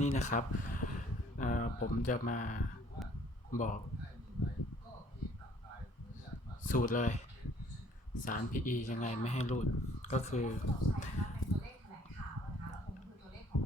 นี่นะครับผมจะมาบอกสูตรเลย สาร PE ยังไงไม่ให้รูดก็คือ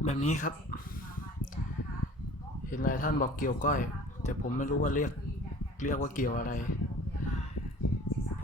แบบนี้ครับ เห็นหลายท่านบอกเกี่ยวก้อย แต่ผมไม่รู้ว่าเรียกเรียกว่าเกี่ยวอะไร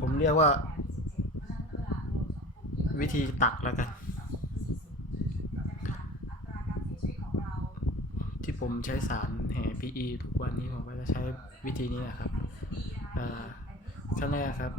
ผมเรียกว่า วิธีตักแล้วกัน ที่ผมใช้สารแห่ PE ทุกวันนี้ผมก็จะใช้วิธีนี้นะครับขั้นแรกครับ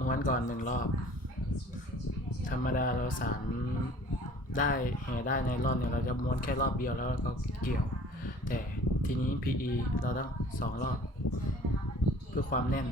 ม้วนก่อนหนึ่งรอบ ธรรมดาเราสารได้แห่ได้ในรอบเนี่ยเราจะม้วนแค่รอบเดียวแล้วก็เกี่ยว แต่ทีนี้ PE เราต้องสองรอบ เพื่อความแน่น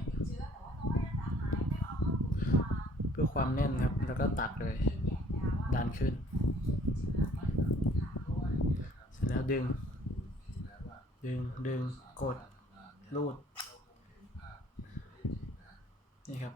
เพื่อความแน่นครับแล้วก็ตัดเลยดันขึ้น เสร็จแล้วดึง ดึง ดึง กด รูด นี่ครับ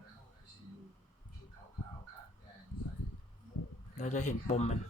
เราจะเห็นปมมัน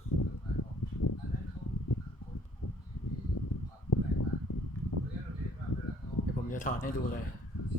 เดี๋ยวผมจะถอดให้ดูเลย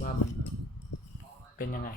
ว่ามันเป็นยังไง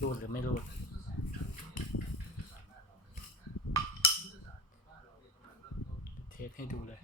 รูดหรือไม่รูดเทสให้ดูเลย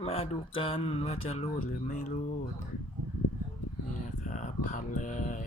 จะมาดูกันว่าจะรูดหรือไม่รูดเนี่ยครับพันเลย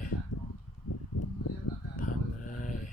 พันเลย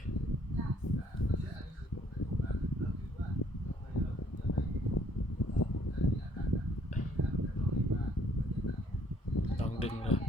ลองดึงเลย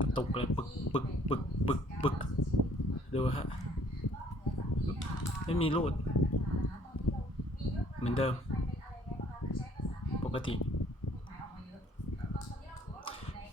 กระตุกเลยปึกปึกปึกปึกปึกดูฮะ ไม่มีรูด เหมือนเดิม ปกติ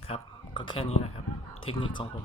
ครับ ก็แค่นี้นะครับ เทคนิคของผม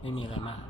ไม่มีอะไรมาก